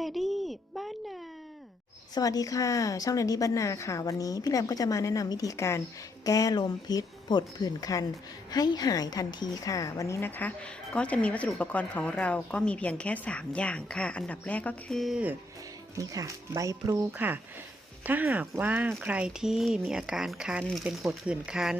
รดี้บ้านนา สวัสดีค่ะ ช่องเรนดี้บ้านนาค่ะ วันนี้พี่แรมก็จะมาแนะนำวิธีการแก้ลมพิษผดผื่นคัน ให้หายทันทีค่ะ วันนี้นะคะ ก็จะมีวัสดุอุปกรณ์ของเราก็มีเพียงแค่ 3 อย่างค่ะ อันดับแรกก็คือ นี่ค่ะ ใบพลูค่ะถ้าหากว่าใครที่มีอาการคันเป็นผดผื่นคัน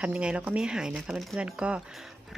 ทำยังไงเราก็ไม่หายนะคะเพื่อนๆก็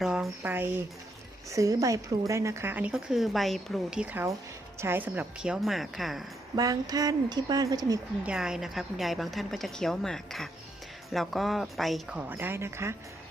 ลองไปซื้อใบพลูได้นะคะ อันนี้ก็คือใบพลูที่เขา ใช้สำหรับเคี้ยวหมากค่ะ บางท่านที่บ้านก็จะมีคุณยายนะคะ คุณยายบางท่านก็จะเคี้ยวหมากค่ะ เราก็ไปขอได้นะคะ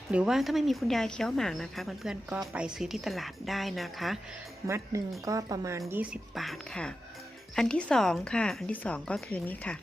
หรือว่าถ้าไม่มีคุณยายเคี้ยวหมากนะคะเพื่อนๆก็ไปซื้อที่ตลาดได้นะคะ มัดหนึ่งก็ประมาณ 20 บาทค่ะ อันที่สองค่ะ อันที่สองก็คือนี่ค่ะ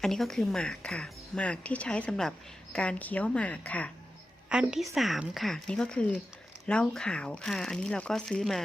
อันนี้ก็คือหมากค่ะ หมากที่ใช้สำหรับการเคี้ยวหมากค่ะ อันที่สามค่ะ นี่ก็คือเหล้าขาวค่ะ อันนี้เราก็ซื้อมา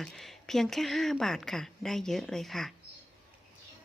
เพียงแค่ 5 บาทค่ะ ได้เยอะเลยค่ะ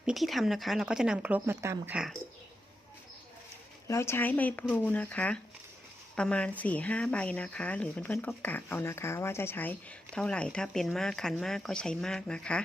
วิธีทำนะคะ เราก็จะนำครกมาตำค่ะ เราใช้ใบพลูนะคะ ประมาณ 4-5 ใบนะคะ หรือเพื่อนๆก็กะเอานะคะ ว่าจะใช้เท่าไหร่ ถ้าเป็นมากคันมากก็ใช้มากนะคะ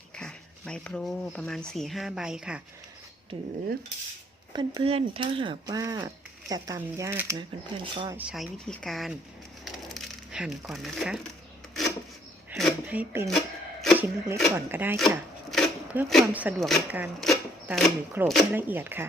นี่ค่ะ ใบพลูประมาณ 4-5 ใบค่ะ หรือเพื่อนๆถ้าหากว่าจะตำยากนะเพื่อนๆก็ใช้วิธีการหั่นก่อนนะคะ หั่นให้เป็นชิ้นเล็กๆก่อนก็ได้ค่ะ เพื่อความสะดวกในการตำหรือโขลกให้ละเอียดค่ะ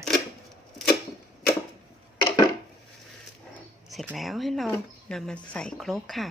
เสร็จแล้วให้เรานำมาใส่ครกค่ะ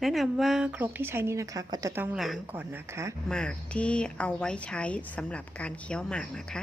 แนะนำว่าครกที่ใช้นี้นะคะ ก็จะต้องล้างก่อนนะคะ หมากที่เอาไว้ใช้สำหรับการเคี้ยวหมากนะคะ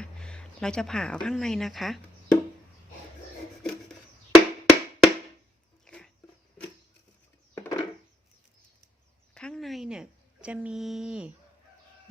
เราจะผ่าเอาข้างในนะคะ จะมี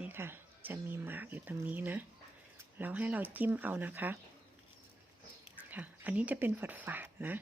นี่ค่ะ จะมีหมากอยู่ตรงนี้นะแล้วให้เราจิ้มเอานะคะค่ะ อันนี้จะเป็นฝาดๆนะ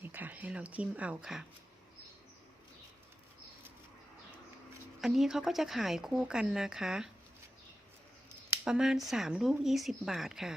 นี่ค่ะ ให้เราจิ้มเอาค่ะ อันนี้เขาก็จะขายคู่กันนะคะ ประมาณ3ลูก20บบาทค่ะ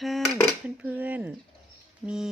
ถ้าเพื่อนๆมี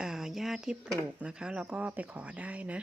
อ่าญาติที่ปลูกนะคะ เราก็ไปขอได้นะ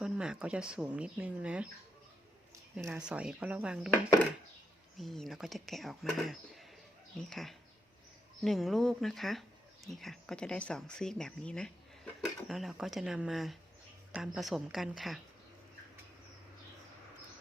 ต้นหมากก็จะสูงนิดนึงนะ เวลาสอยก็ระวังด้วยค่ะ นี่เราก็จะแกะออกมา นี่ค่ะหนึ่งลูกนะคะ นี่ค่ะ ก็จะได้สองซีกแบบนี้นะ แล้วเราก็จะนำมาตามผสมกันค่ะ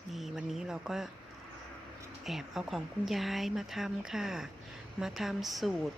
นี่วันนี้เราก็แอบเอาของคุณยายมาทำค่ะ มาทำสูตร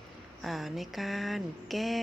ในการแก้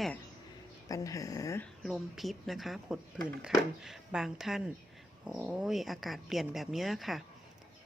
ปัญหาลมพิษนะคะ ผดผื่นคัน บางท่าน โอ้ย อากาศเปลี่ยนแบบนี้ค่ะ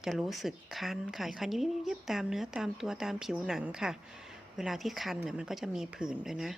จะรู้สึกคันค่ะ คันยิบยิบยิบตามเนื้อตามตัวตามผิวหนังค่ะ เวลาที่คันเนี่ยมันก็จะมีผื่นด้วยนะ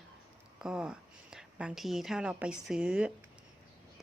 ก็บางทีถ้าเราไปซื้อ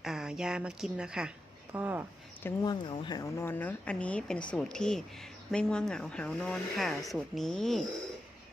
อยามากินนะคะ ก็จะง่วงเหงาหาวนอนเนาะ อันนี้เป็นสูตรที่ไม่ง่วงเหงาหาวนอนค่ะ สูตรนี้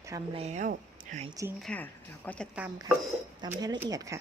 ทำแล้ว หายจริงค่ะ เราก็จะตำค่ะตำให้ละเอียดค่ะ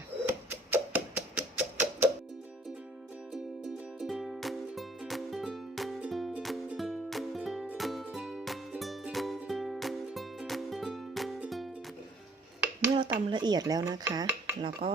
เมื่อเราตำละเอียดแล้วนะคะ เราก็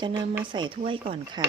จะนำมาใส่ถ้วยก่อนค่ะ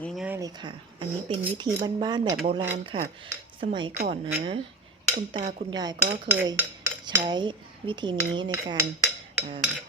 นี่ง่าย ๆเลยค่ะ อันนี้เป็นวิธีบ้านๆแบบโบราณค่ะ สมัยก่อนนะ คุณตาคุณยายก็เคยใช้ วิธีนี้ในการ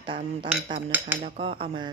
ตำตำตำนะคะ แล้วก็เอามา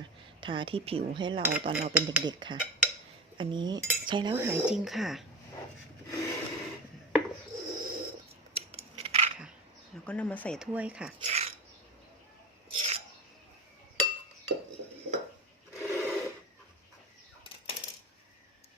ทาที่ผิวให้เราตอนเราเป็นเด็กๆค่ะ อันนี้ใช้แล้วหายจริงค่ะค่ะ แล้วก็นำมาใส่ถ้วยค่ะ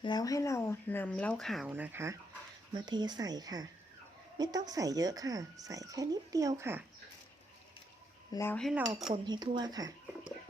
แล้วให้เรานำเหล้าขาวนะคะ มาเทใส่ค่ะ ไม่ต้องใส่เยอะค่ะ ใส่แค่นิดเดียวค่ะ แล้วให้เราคนให้ทั่วค่ะ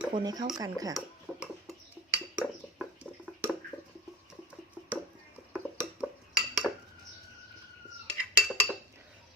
คนให้เข้ากันค่ะ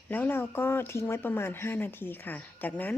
แล้วเราก็ทิ้งไว้ประมาณ 5 นาทีค่ะ จากนั้น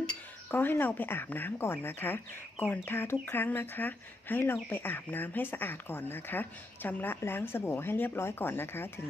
ก็ให้เราไปอาบน้ำก่อนนะคะ ก่อนทาทุกครั้งนะคะ ให้เราไปอาบน้ำให้สะอาดก่อนนะคะชำระล้างสบู่ให้เรียบร้อยก่อนนะคะ ถึง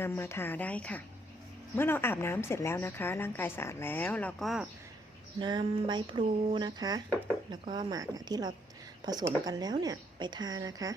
นำมาทาได้ค่ะ เมื่อเราอาบน้ำเสร็จแล้วนะคะ ร่างกายสะอาดแล้วเราก็ นำใบพลูนะคะ แล้วก็หมากเนี่ยที่เราผสมกันแล้วเนี่ยไปทานะคะ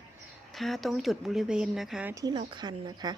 ทาตรงจุดบริเวณนะคะที่เราคันนะคะ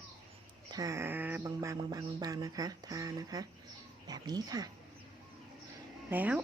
ทาบางๆบางๆบางๆนะคะ ทานะคะ แบบนี้ค่ะ แล้ว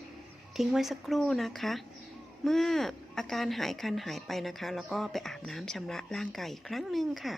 ทิ้งไว้สักครู่นะคะ เมื่ออาการหายคันหายไปนะคะ แล้วก็ไปอาบน้ำชำระร่างกายอีกครั้งหนึ่งค่ะ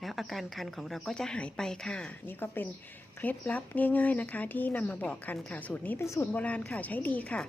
แล้วอาการคันของเราก็จะหายไปค่ะ นี่ก็เป็น เคล็ดลับง่าย ๆนะคะ ที่นำมาบอกกันค่ะ สูตรนี้เป็นสูตรโบราณค่ะใช้ดีค่ะ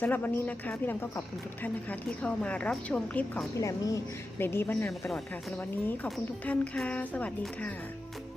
สำหรับวันนี้นะคะ พี่แรมก็ขอบคุณทุกท่านนะคะ ที่เข้ามารับชมคลิปของพี่แรมมี่เลดี้บ้านนามาตลอดค่ะสำหรับวันนี้ขอบคุณทุกท่านค่ะ สวัสดีค่ะ